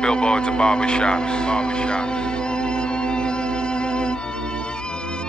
Billboards and barbershops. Barbershops.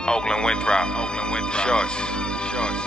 Oaklin Winthrop. Oaklin Winthrop. Shorts. Shorts.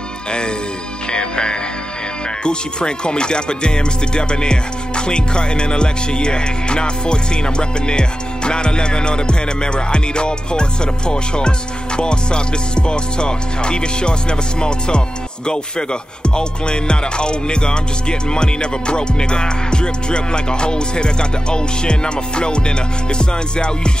Hey. Campaign. Campaign. Gucci print, call me Dapper Dan, Mr. Debonair. Clean cutting in election year. 914, I'm reppin' there. 911 or the Panamera, I need all ports to the Porsche horse. Boss up, this is boss talk. Even shorts, never small talk. Go figure. Oaklin, not an old nigga. I'm just getting money, never broke nigga. Drip, drip like a hose hitter. Got the ocean, I'm a flow dinner. The sun's out, you should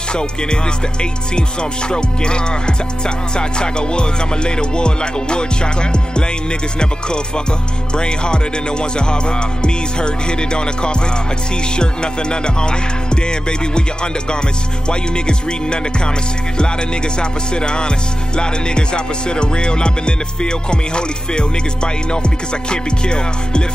soak in it. It's the 18th, so I'm stroking it. Top, top, top, Tiger Woods. I'ma lay the wood like a woodchucker. Lame niggas never could fucker. Brain harder than the ones at Harvard. Knees hurt, hit it on the carpet. A t-shirt, nothing under on it. Damn, baby, where your undergarments? Why you niggas reading under comments? Lot of niggas opposite of honest. Lot of niggas opposite of real. I've been in the field, call me Holyfield. Niggas biting off because I can't be killed. Live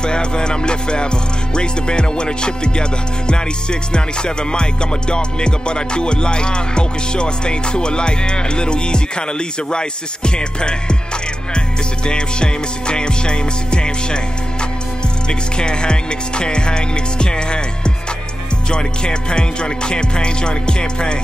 forever and I'm live forever. Raise the banner, win a chip together. 96, 97 Mike. I'm a dark nigga, but I do it like uh-huh. Oak and Short, staying two alike. And Little Easy kinda Lisa Rice. It's a campaign. It's a damn shame, it's a damn shame, it's a damn shame. Niggas can't hang, niggas can't hang, niggas can't hang. Join the campaign, join the campaign, join the campaign.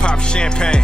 Pop champagne,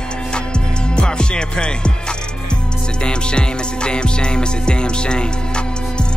pop champagne. Damn shame, it's a damn shame, it's a damn shame.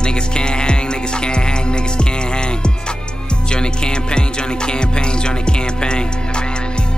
Niggas can't hang, niggas can't hang, niggas can't hang. Join the campaign, join the campaign, join the campaign.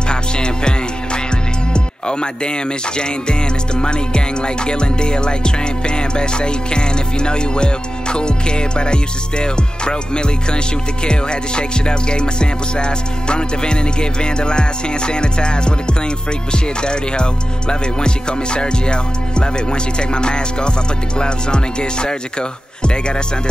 Pop champagne. Oh my damn, it's Jane Dan. It's the money gang like Gillen Deal, like Train Pan. Best say you can if you know you will. Cool kid, but I used to steal. Broke Millie, couldn't shoot the kill. Had to shake shit up, gave my sample size. Run with the van and get vandalized. Hand sanitized with a clean freak, but she a dirty hoe. Love it when she call me Sergio. Love it when she take my mask off. I put the gloves on and get surgical. They got us under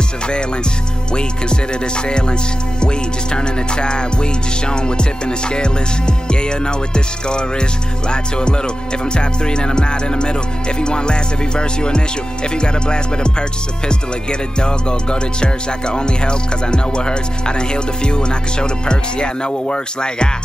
surveillance. We considered assailants. We just turning the tide. We just showing what tipping the scale is. Yeah, you know what this score is. Lie to a little. If I'm top three, then I'm not in the middle. If you want last, every verse you initial. If you got a blast, better purchase a pistol or get a dog or go to church. I can only help cause I know what hurts. I done healed a few and I can show the perks. Yeah, I know what works. Like, ah.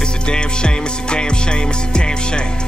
It's a damn shame, it's a damn shame, it's a damn shame.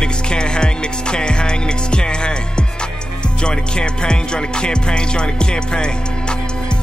Niggas can't hang, niggas can't hang, niggas can't hang. Join the campaign, join the campaign, join the campaign.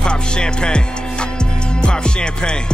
Pop champagne, pop champagne.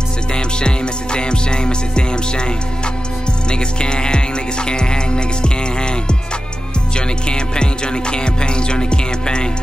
It's a damn shame, it's a damn shame, it's a damn shame. Niggas can't hang, niggas can't hang, niggas can't hang. Join the campaign, join the campaign, join the campaign.